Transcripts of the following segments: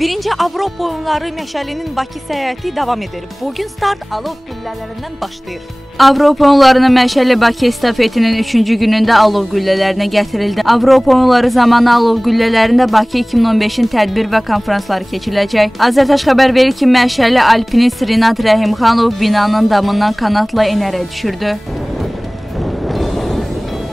Birinci Avropa oyunları Məşəlinin Bakı səyahəti davam edir. Bugün start alov güllələrindən başlayır. Avropa oyunlarının Məşəli Bakı estafetinin 3-cü günündə alov güllələrinə gətirildi. Avropa oyunları zamanı alov güllələrində Bakı 2015-in tədbir və konfransları keçiriləcək. Azərtaş xəbər verir ki, Məşəli alpinist Rinat Rəhimxanov binanın damından kanatla enərək düşürdü.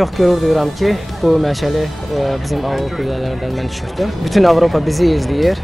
Çox qürur duyuram ki, bu məşəli e, bizim Avropa qüvvələrindən mən düşürdüm. Bütün Avropa bizi izləyir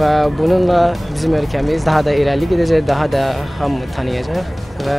və bununla bizim ölkəmiz daha da irəli gedəcək, daha da hamı tanıyacaq və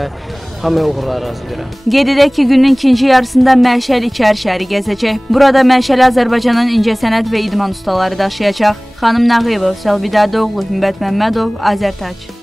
hamıya uğurlar arzulayıram. Qeyd edək ki, günün ikinci yarısında Məşəl içəri şəhəri gəzəcək. Burada Məşəli Azərbaycanın incəsənət və idman ustaları daşıyacaq. Xanım Nağıyeva, Səlvidadoğlu, Hümbət Məmmədov, Azərtac.